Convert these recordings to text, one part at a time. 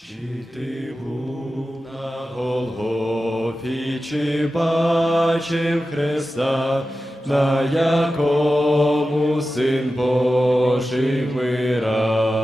Чи ти був на Голгофі, чи бачив Христа, на якому Син Божий вмирав?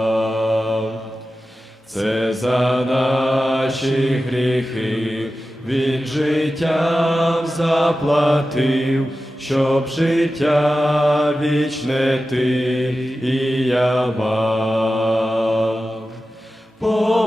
Це за наші гріхи він життям заплатив, щоб життя вічне ти і я мав.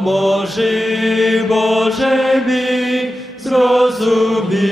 Поможи, Боже мій, зрозуміти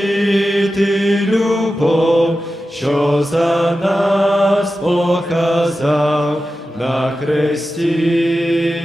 любов, що за нас показав на хресті.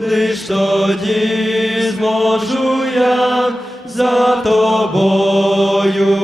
Лиш тоді зможу я за тобою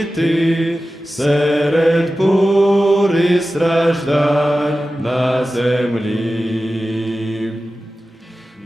йти серед бури страждань на землі.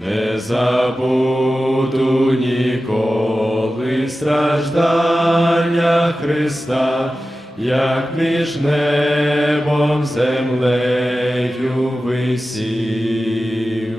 Не забуду ніколи страждання Христа, як між небом землею висів,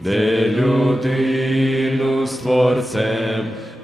де людину з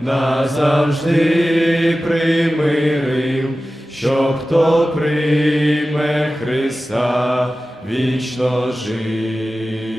назавжди примирив, що хто прийме Христа вічно жив.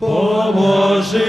Поможи,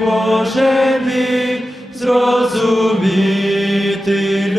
Боже мій, зрозуміти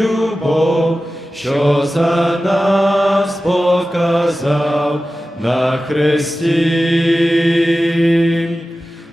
любов, що за нас показав на хресті.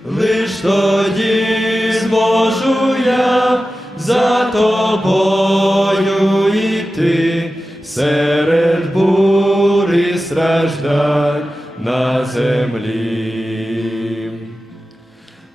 Лиш тоді зможу я за тобою йти серед бури страждань на землі.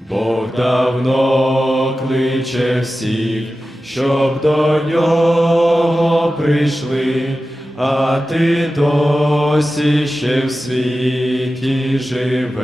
Бог давно кличе всіх, щоб до нього прийшли, а ти досі ще в світі живеш.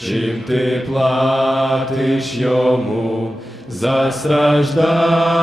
Чим ти платиш йому за страждання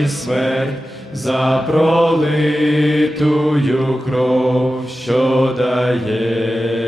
і смерть, за пролитую кров, що даєш?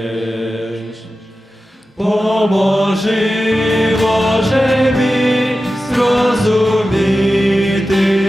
Поможи, Боже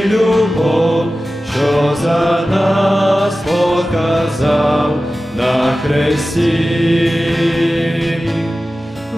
любов, що за нас показав на хресті.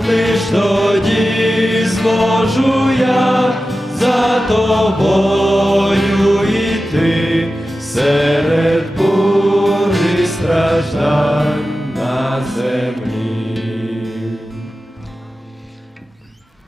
Лиш тоді зможу я за тобою йти серед бури страждань на землі.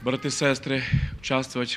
Брати, сестри, участвувати